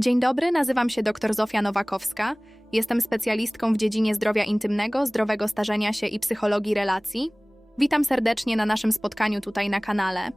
Dzień dobry, nazywam się dr Zofia Nowakowska. Jestem specjalistką w dziedzinie zdrowia intymnego, zdrowego starzenia się i psychologii relacji. Witam serdecznie na naszym spotkaniu tutaj na kanale.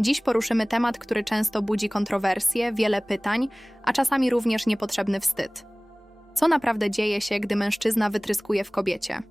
Dziś poruszymy temat, który często budzi kontrowersje, wiele pytań, a czasami również niepotrzebny wstyd. Co naprawdę dzieje się, gdy mężczyzna wytryskuje w kobiecie?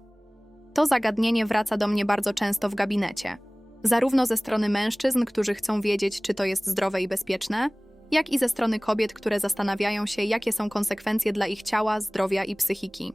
To zagadnienie wraca do mnie bardzo często w gabinecie. Zarówno ze strony mężczyzn, którzy chcą wiedzieć, czy to jest zdrowe i bezpieczne, jak i ze strony kobiet, które zastanawiają się, jakie są konsekwencje dla ich ciała, zdrowia i psychiki.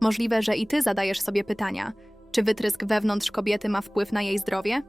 Możliwe, że i ty zadajesz sobie pytania: czy wytrysk wewnątrz kobiety ma wpływ na jej zdrowie?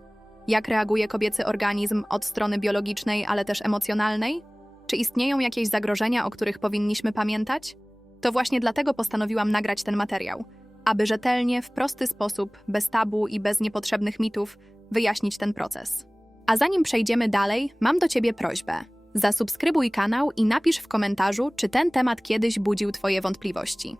Jak reaguje kobiecy organizm od strony biologicznej, ale też emocjonalnej? Czy istnieją jakieś zagrożenia, o których powinniśmy pamiętać? To właśnie dlatego postanowiłam nagrać ten materiał, aby rzetelnie, w prosty sposób, bez tabu i bez niepotrzebnych mitów, wyjaśnić ten proces. A zanim przejdziemy dalej, mam do ciebie prośbę. Zasubskrybuj kanał i napisz w komentarzu, czy ten temat kiedyś budził Twoje wątpliwości.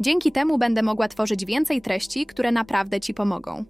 Dzięki temu będę mogła tworzyć więcej treści, które naprawdę Ci pomogą.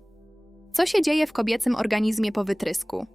Co się dzieje w kobiecym organizmie po wytrysku?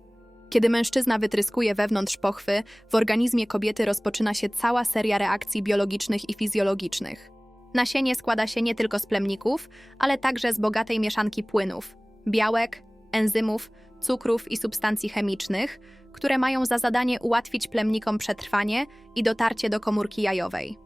Kiedy mężczyzna wytryskuje wewnątrz pochwy, w organizmie kobiety rozpoczyna się cała seria reakcji biologicznych i fizjologicznych. Nasienie składa się nie tylko z plemników, ale także z bogatej mieszanki płynów, białek, enzymów, cukrów i substancji chemicznych, które mają za zadanie ułatwić plemnikom przetrwanie i dotarcie do komórki jajowej.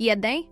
Jednej.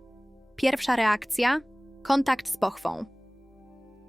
Pierwsza reakcja kontakt z pochwą.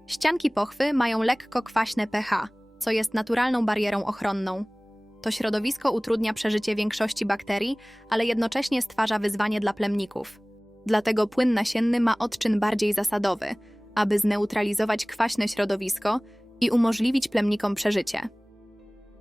Ścianki pochwy mają lekko kwaśne pH, co jest naturalną barierą ochronną. To środowisko utrudnia przeżycie większości bakterii, ale jednocześnie stwarza wyzwanie dla plemników. Dlatego płyn nasienny ma odczyn bardziej zasadowy, aby zneutralizować kwaśne środowisko i umożliwić plemnikom przeżycie.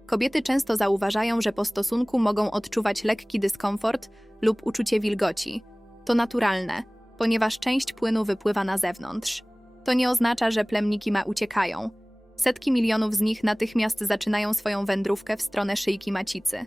Kobiety często zauważają, że po stosunku mogą odczuwać lekki dyskomfort lub uczucie wilgoci. To naturalne, ponieważ część płynu wypływa na zewnątrz. To nie oznacza, że plemniki ma uciekają. Setki milionów z nich natychmiast zaczynają swoją wędrówkę w stronę szyjki macicy.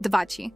Dwaci.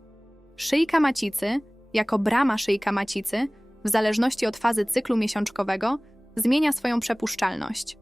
Szyjka macicy, jako brama szyjka macicy, w zależności od fazy cyklu miesiączkowego, zmienia swoją przepuszczalność.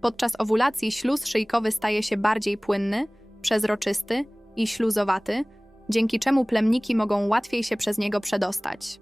Podczas owulacji śluz szyjkowy staje się bardziej płynny, przezroczysty i śluzowaty, dzięki czemu plemniki mogą łatwiej się przez niego przedostać.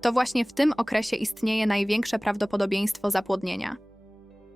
To właśnie w tym okresie istnieje największe prawdopodobieństwo zapłodnienia.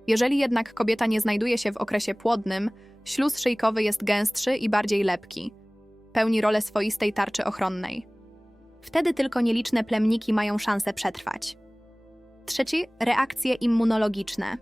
Jeżeli jednak kobieta nie znajduje się w okresie płodnym, śluz szyjkowy jest gęstszy i bardziej lepki. Pełni rolę swoistej tarczy ochronnej. Wtedy tylko nieliczne plemniki mają szansę przetrwać. Trzeci reakcje immunologiczne.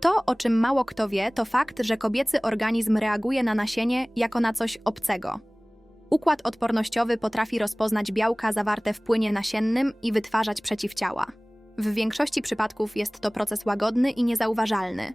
To, o czym mało kto wie, to fakt, że kobiecy organizm reaguje na nasienie jako na coś obcego. Układ odpornościowy potrafi rozpoznać białka zawarte w płynie nasiennym i wytwarzać przeciwciała. W większości przypadków jest to proces łagodny i niezauważalny,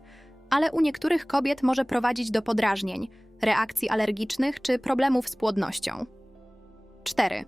ale u niektórych kobiet może prowadzić do podrażnień, reakcji alergicznych czy problemów z płodnością. 4.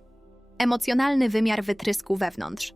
Emocjonalny wymiar wytrysku wewnątrz.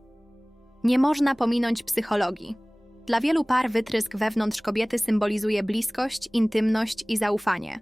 Nie można pominąć psychologii. Dla wielu par wytrysk wewnątrz kobiety symbolizuje bliskość, intymność i zaufanie.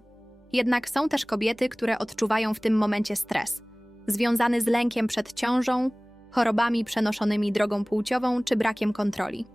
Jednak są też kobiety, które odczuwają w tym momencie stres, związany z lękiem przed ciążą, chorobami przenoszonymi drogą płciową czy brakiem kontroli.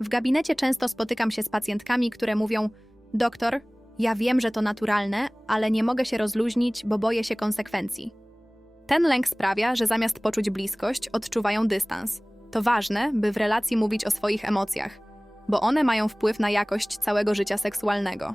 W gabinecie często spotykam się z pacjentkami, które mówią: Doktor, ja wiem, że to naturalne, ale nie mogę się rozluźnić, bo boję się konsekwencji. Ten lęk sprawia, że zamiast poczuć bliskość, odczuwają dystans. To ważne, by w relacji mówić o swoich emocjach, bo one mają wpływ na jakość całego życia seksualnego.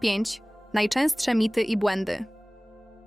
5. Najczęstsze mity i błędy.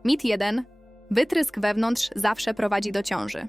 Mit 1. Wytrysk wewnątrz zawsze prowadzi do ciąży.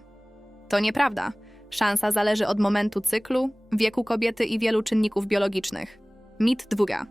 To nieprawda. Szansa zależy od momentu cyklu, wieku kobiety i wielu czynników biologicznych. Mit 2.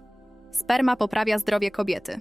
Sperma poprawia zdrowie kobiety.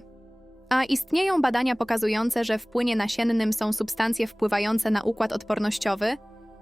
A istnieją badania pokazujące, że w płynie nasiennym są substancje wpływające na układ odpornościowy,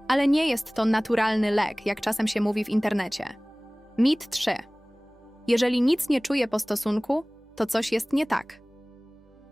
ale nie jest to naturalny lek, jak czasem się mówi w internecie. Mit 3. Jeżeli nic nie czuje po stosunku, to coś jest nie tak.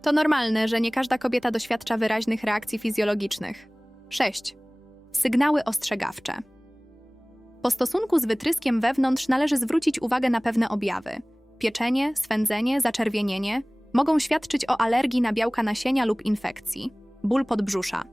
To normalne, że nie każda kobieta doświadcza wyraźnych reakcji fizjologicznych. 6. Sygnały ostrzegawcze. Po stosunku z wytryskiem wewnątrz należy zwrócić uwagę na pewne objawy. Pieczenie, swędzenie, zaczerwienienie mogą świadczyć o alergii na białka nasienia lub infekcji, ból podbrzusza.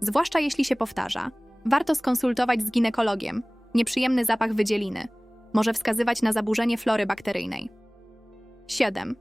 Zwłaszcza jeśli się powtarza. Warto skonsultować z ginekologiem. Nieprzyjemny zapach wydzieliny może wskazywać na zaburzenie flory bakteryjnej. 7.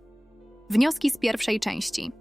Wnioski z pierwszej części.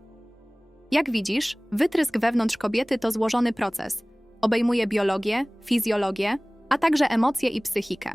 Jak widzisz, wytrysk wewnątrz kobiety to złożony proces. Obejmuje biologię, fizjologię, a także emocje i psychikę.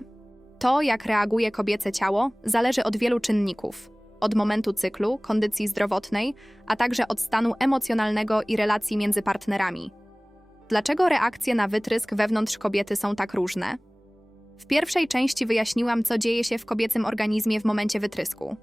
To, jak reaguje kobiece ciało, zależy od wielu czynników. Od momentu cyklu, kondycji zdrowotnej, a także od stanu emocjonalnego i relacji między partnerami. Dlaczego reakcje na wytrysk wewnątrz kobiety są tak różne? W pierwszej części wyjaśniłam, co dzieje się w kobiecym organizmie w momencie wytrysku.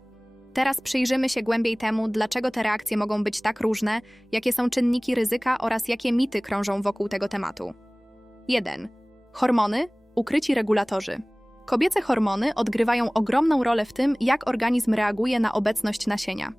Teraz przyjrzymy się głębiej temu, dlaczego te reakcje mogą być tak różne, jakie są czynniki ryzyka oraz jakie mity krążą wokół tego tematu. 1. Hormony, ukryci regulatorzy. Kobiece hormony odgrywają ogromną rolę w tym, jak organizm reaguje na obecność nasienia.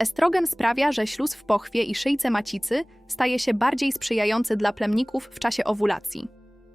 Estrogen sprawia, że śluz w pochwie i szyjce macicy staje się bardziej sprzyjający dla plemników w czasie owulacji.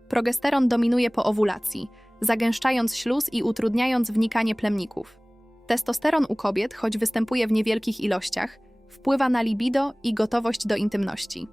Progesteron dominuje po owulacji, zagęszczając śluz i utrudniając wnikanie plemników. Testosteron u kobiet, choć występuje w niewielkich ilościach, wpływa na libido i gotowość do intymności.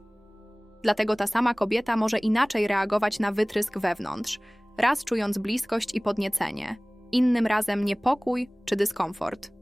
Dlatego ta sama kobieta może inaczej reagować na wytrysk wewnątrz, raz czując bliskość i podniecenie, innym razem niepokój czy dyskomfort.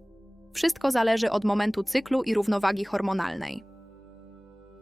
Wszystko zależy od momentu cyklu i równowagi hormonalnej.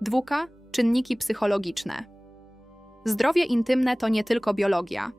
Dwuka czynniki psychologiczne. Zdrowie intymne to nie tylko biologia.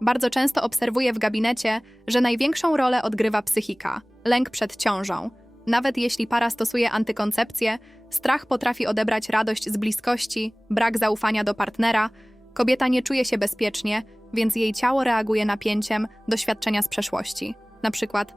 Bardzo często obserwuję w gabinecie, że największą rolę odgrywa psychika, lęk przed ciążą. Nawet jeśli para stosuje antykoncepcję, strach potrafi odebrać radość z bliskości, brak zaufania do partnera, kobieta nie czuje się bezpiecznie, więc jej ciało reaguje napięciem doświadczenia z przeszłości. Na przykład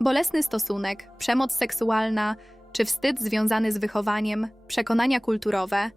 bolesny stosunek, przemoc seksualna czy wstyd związany z wychowaniem, przekonania kulturowe.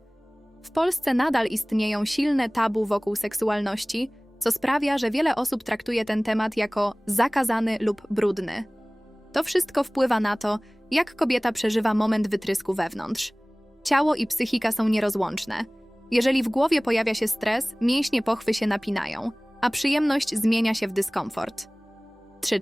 W Polsce nadal istnieją silne tabu wokół seksualności, co sprawia, że wiele osób traktuje ten temat jako zakazany lub brudny. To wszystko wpływa na to, jak kobieta przeżywa moment wytrysku wewnątrz. Ciało i psychika są nierozłączne. Jeżeli w głowie pojawia się stres, mięśnie pochwy się napinają, a przyjemność zmienia się w dyskomfort. 3.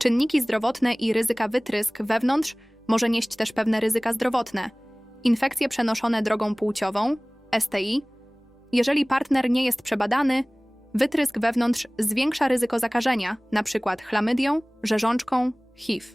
Czynniki zdrowotne i ryzyka wytrysk wewnątrz może nieść też pewne ryzyka zdrowotne. Infekcje przenoszone drogą płciową, STI. Jeżeli partner nie jest przebadany, wytrysk wewnątrz zwiększa ryzyko zakażenia, np. chlamydią, rzeżączką, HIV.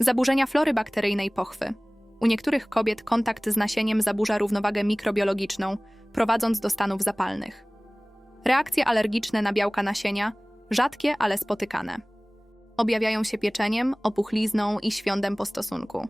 Zaburzenia flory bakteryjnej pochwy. U niektórych kobiet kontakt z nasieniem zaburza równowagę mikrobiologiczną, prowadząc do stanów zapalnych. Reakcje alergiczne na białka nasienia, rzadkie, ale spotykane. Objawiają się pieczeniem, opuchlizną i świądem po stosunku.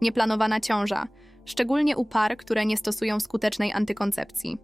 Nieplanowana ciąża, szczególnie u par, które nie stosują skutecznej antykoncepcji.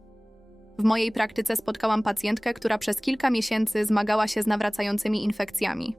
W mojej praktyce spotkałam pacjentkę, która przez kilka miesięcy zmagała się z nawracającymi infekcjami.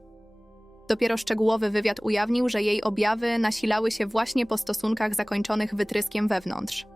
Dopiero szczegółowy wywiad ujawnił, że jej objawy nasilały się właśnie po stosunkach zakończonych wytryskiem wewnątrz.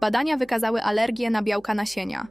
Badania wykazały alergię na białka nasienia.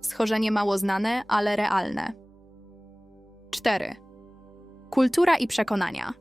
Schorzenie mało znane, ale realne. 4. Kultura i przekonania.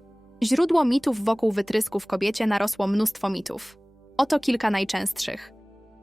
Źródło mitów wokół wytrysku w kobiecie narosło mnóstwo mitów. Oto kilka najczęstszych.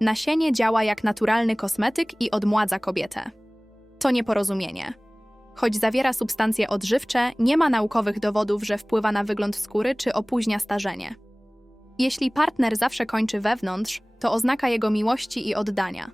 Nasienie działa jak naturalny kosmetyk i odmładza kobietę. To nieporozumienie. Choć zawiera substancje odżywcze, nie ma naukowych dowodów, że wpływa na wygląd skóry czy opóźnia starzenie. Jeśli partner zawsze kończy wewnątrz, to oznaka jego miłości i oddania.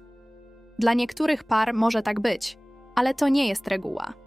Dla niektórych par może tak być, ale to nie jest reguła.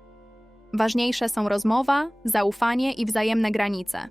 Ważniejsze są rozmowa, zaufanie i wzajemne granice.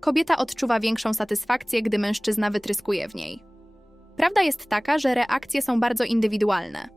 Kobieta odczuwa większą satysfakcję, gdy mężczyzna wytryskuje w niej. Prawda jest taka, że reakcje są bardzo indywidualne.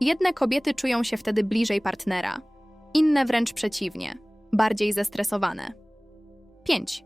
Jedne kobiety czują się wtedy bliżej partnera, inne wręcz przeciwnie, bardziej zestresowane. 5.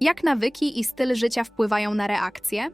Jak nawyki i styl życia wpływają na reakcje?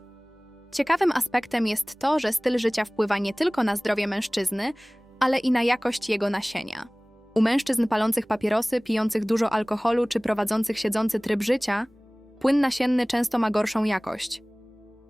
Ciekawym aspektem jest to, że styl życia wpływa nie tylko na zdrowie mężczyzny, ale i na jakość jego nasienia. U mężczyzn palących papierosy, pijących dużo alkoholu czy prowadzących siedzący tryb życia, płyn nasienny często ma gorszą jakość.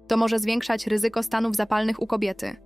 To może zwiększać ryzyko stanów zapalnych u kobiety.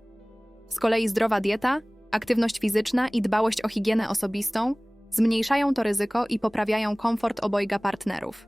Z kolei zdrowa dieta, aktywność fizyczna i dbałość o higienę osobistą zmniejszają to ryzyko i poprawiają komfort obojga partnerów.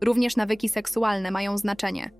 Również nawyki seksualne mają znaczenie.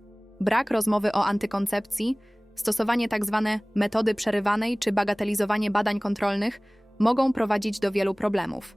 Brak rozmowy o antykoncepcji, stosowanie tzw. Tak metody przerywanej czy bagatelizowanie badań kontrolnych mogą prowadzić do wielu problemów.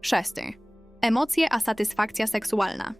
6. Emocje a satysfakcja seksualna.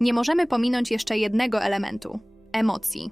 Nie możemy pominąć jeszcze jednego elementu emocji.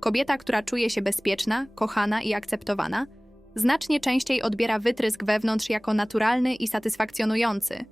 Kobieta, która czuje się bezpieczna, kochana i akceptowana, znacznie częściej odbiera wytrysk wewnątrz jako naturalny i satysfakcjonujący.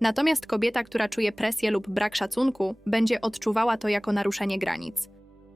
Natomiast kobieta, która czuje presję lub brak szacunku, będzie odczuwała to jako naruszenie granic.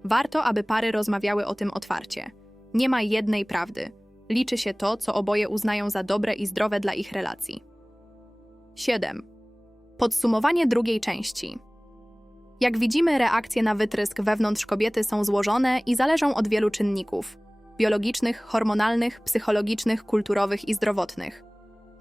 Warto, aby pary rozmawiały o tym otwarcie. Nie ma jednej prawdy. Liczy się to, co oboje uznają za dobre i zdrowe dla ich relacji. 7. Podsumowanie drugiej części. Jak widzimy, reakcje na wytrysk wewnątrz kobiety są złożone i zależą od wielu czynników biologicznych, hormonalnych, psychologicznych, kulturowych i zdrowotnych.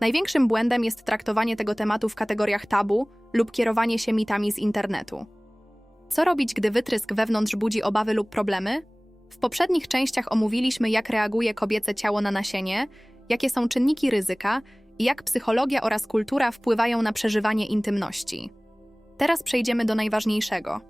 Największym błędem jest traktowanie tego tematu w kategoriach tabu lub kierowanie się mitami z internetu. Co robić, gdy wytrysk wewnątrz budzi obawy lub problemy? W poprzednich częściach omówiliśmy, jak reaguje kobiece ciało na nasienie, jakie są czynniki ryzyka i jak psychologia oraz kultura wpływają na przeżywanie intymności. Teraz przejdziemy do najważniejszego.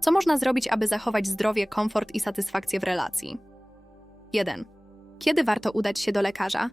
Co można zrobić, aby zachować zdrowie, komfort i satysfakcję w relacji? 1. Kiedy warto udać się do lekarza?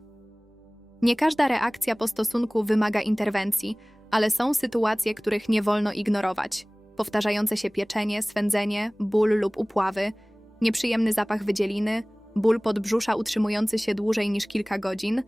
Nie każda reakcja po stosunku wymaga interwencji, ale są sytuacje, których nie wolno ignorować. Powtarzające się pieczenie, swędzenie, ból lub upławy, nieprzyjemny zapach wydzieliny, ból podbrzusza utrzymujący się dłużej niż kilka godzin,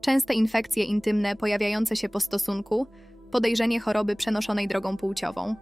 częste infekcje intymne pojawiające się po stosunku, podejrzenie choroby przenoszonej drogą płciową.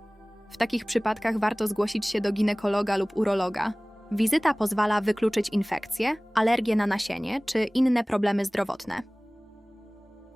W takich przypadkach warto zgłosić się do ginekologa lub urologa. Wizyta pozwala wykluczyć infekcje, alergie na nasienie czy inne problemy zdrowotne.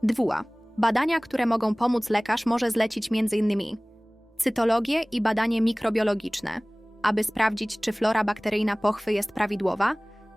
2. Badania, które mogą pomóc lekarz może zlecić m.in. cytologię i badanie mikrobiologiczne, aby sprawdzić, czy flora bakteryjna pochwy jest prawidłowa,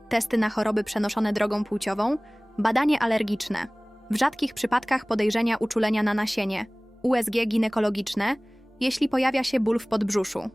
testy na choroby przenoszone drogą płciową, badanie alergiczne, w rzadkich przypadkach podejrzenia uczulenia na nasienie, USG ginekologiczne, jeśli pojawia się ból w podbrzuszu.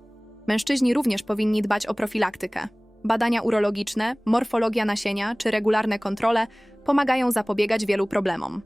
Mężczyźni również powinni dbać o profilaktykę. Badania urologiczne, morfologia nasienia czy regularne kontrole pomagają zapobiegać wielu problemom.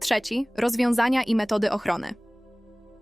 Trzeci rozwiązania i metody ochrony.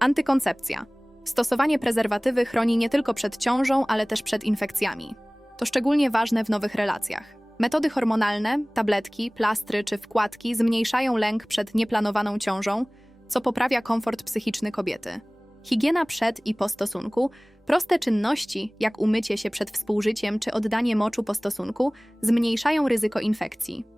Antykoncepcja. Stosowanie prezerwatywy chroni nie tylko przed ciążą, ale też przed infekcjami. To szczególnie ważne w nowych relacjach. Metody hormonalne, tabletki, plastry czy wkładki zmniejszają lęk przed nieplanowaną ciążą, co poprawia komfort psychiczny kobiety. Higiena przed i po stosunku, proste czynności, jak umycie się przed współżyciem czy oddanie moczu po stosunku, zmniejszają ryzyko infekcji.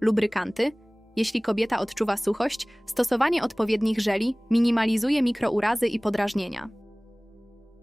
Lubrykanty, jeśli kobieta odczuwa suchość, stosowanie odpowiednich żeli minimalizuje mikrourazy i podrażnienia.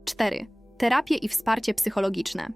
4. Terapie i wsparcie psychologiczne.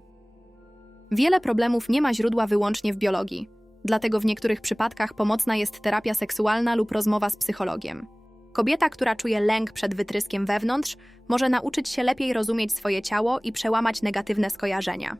Wiele problemów nie ma źródła wyłącznie w biologii, dlatego w niektórych przypadkach pomocna jest terapia seksualna lub rozmowa z psychologiem. Kobieta, która czuje lęk przed wytryskiem wewnątrz, może nauczyć się lepiej rozumieć swoje ciało i przełamać negatywne skojarzenia.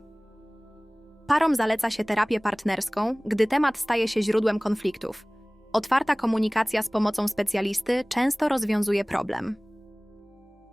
Parom zaleca się terapię partnerską, gdy temat staje się źródłem konfliktów. Otwarta komunikacja z pomocą specjalisty często rozwiązuje problem.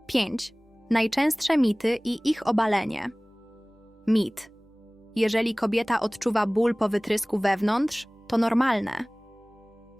5. Najczęstsze mity i ich obalenie. Mit. Jeżeli kobieta odczuwa ból po wytrysku wewnątrz, to normalne.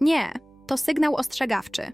Nie, to sygnał ostrzegawczy.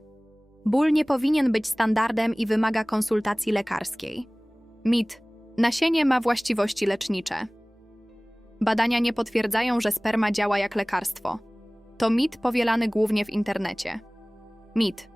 Ból nie powinien być standardem i wymaga konsultacji lekarskiej. Mit. Nasienie ma właściwości lecznicze. Badania nie potwierdzają, że sperma działa jak lekarstwo. To mit powielany głównie w internecie. Mit.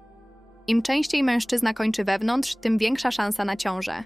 Im częściej mężczyzna kończy wewnątrz, tym większa szansa na ciążę.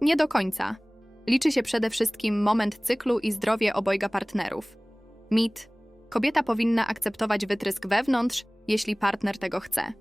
Nie do końca. Liczy się przede wszystkim moment cyklu i zdrowie obojga partnerów. Mit. Kobieta powinna akceptować wytrysk wewnątrz, jeśli partner tego chce.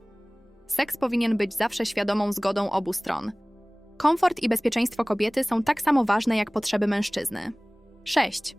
Seks powinien być zawsze świadomą zgodą obu stron. Komfort i bezpieczeństwo kobiety są tak samo ważne jak potrzeby mężczyzny. 6.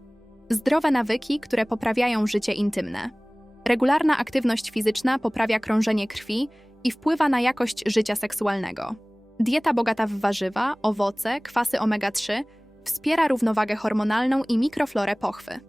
Zdrowe nawyki, które poprawiają życie intymne. Regularna aktywność fizyczna poprawia krążenie krwi i wpływa na jakość życia seksualnego. Dieta bogata w warzywa, owoce, kwasy omega-3 wspiera równowagę hormonalną i mikroflorę pochwy.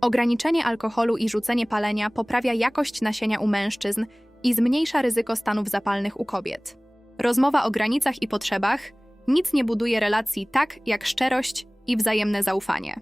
Ograniczenie alkoholu i rzucenie palenia poprawia jakość nasienia u mężczyzn i zmniejsza ryzyko stanów zapalnych u kobiet. Rozmowa o granicach i potrzebach nic nie buduje relacji tak jak szczerość i wzajemne zaufanie.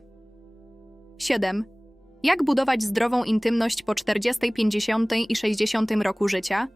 7. Jak budować zdrową intymność po 40, 50 i 60 roku życia?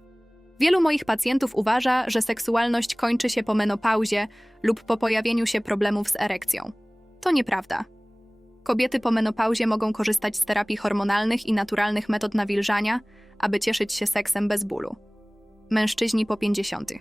Wielu moich pacjentów uważa, że seksualność kończy się po menopauzie lub po pojawieniu się problemów z erekcją. To nieprawda. Kobiety po menopauzie mogą korzystać z terapii hormonalnych i naturalnych metod nawilżania, aby cieszyć się seksem bez bólu. Mężczyźni po 50.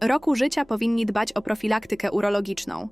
Roku życia powinni dbać o profilaktykę urologiczną.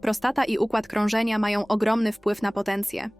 Prostata i układ krążenia mają ogromny wpływ na potencję.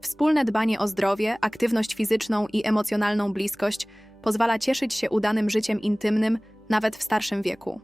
Wspólne dbanie o zdrowie, aktywność fizyczną i emocjonalną bliskość pozwala cieszyć się udanym życiem intymnym nawet w starszym wieku.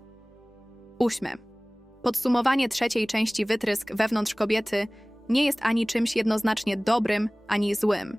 8. Podsumowanie trzeciej części wytrysk wewnątrz kobiety nie jest ani czymś jednoznacznie dobrym, ani złym.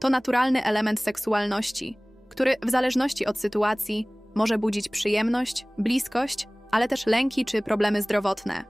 To naturalny element seksualności, który w zależności od sytuacji może budzić przyjemność, bliskość, ale też lęki czy problemy zdrowotne.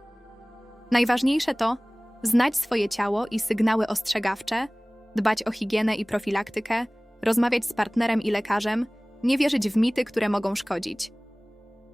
Najważniejsze to znać swoje ciało i sygnały ostrzegawcze, dbać o higienę i profilaktykę, rozmawiać z partnerem i lekarzem, nie wierzyć w mity, które mogą szkodzić.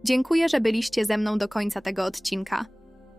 Dziękuję, że byliście ze mną do końca tego odcinka.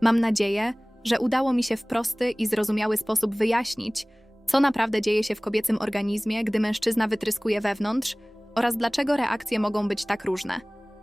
Mam nadzieję, że udało mi się w prosty i zrozumiały sposób wyjaśnić, co naprawdę dzieje się w kobiecym organizmie, gdy mężczyzna wytryskuje wewnątrz oraz dlaczego reakcje mogą być tak różne.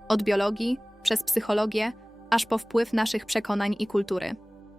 Od biologii, przez psychologię, aż po wpływ naszych przekonań i kultury.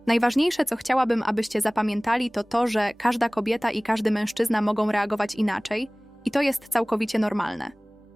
Najważniejsze, co chciałabym, abyście zapamiętali, to to, że każda kobieta i każdy mężczyzna mogą reagować inaczej i to jest całkowicie normalne.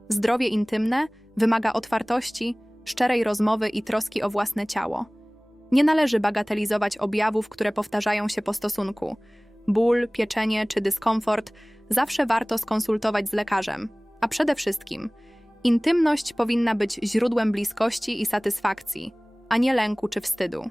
Zdrowie intymne wymaga otwartości, szczerej rozmowy i troski o własne ciało. Nie należy bagatelizować objawów, które powtarzają się po stosunku. Ból, pieczenie czy dyskomfort zawsze warto skonsultować z lekarzem. A przede wszystkim, intymność powinna być źródłem bliskości i satysfakcji, a nie lęku czy wstydu.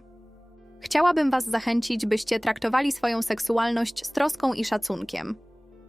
Chciałabym Was zachęcić, byście traktowali swoją seksualność z troską i szacunkiem.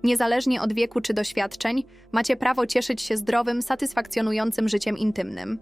Niezależnie od wieku czy doświadczeń, macie prawo cieszyć się zdrowym, satysfakcjonującym życiem intymnym.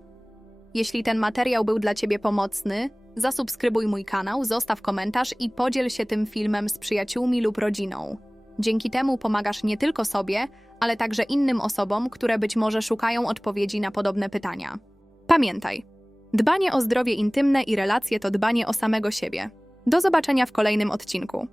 Jeśli ten materiał był dla Ciebie pomocny, zasubskrybuj mój kanał, zostaw komentarz i podziel się tym filmem z przyjaciółmi lub rodziną. Dzięki temu pomagasz nie tylko sobie, ale także innym osobom, które być może szukają odpowiedzi na podobne pytania. Pamiętaj, dbanie o zdrowie intymne i relacje to dbanie o samego siebie. Do zobaczenia w kolejnym odcinku.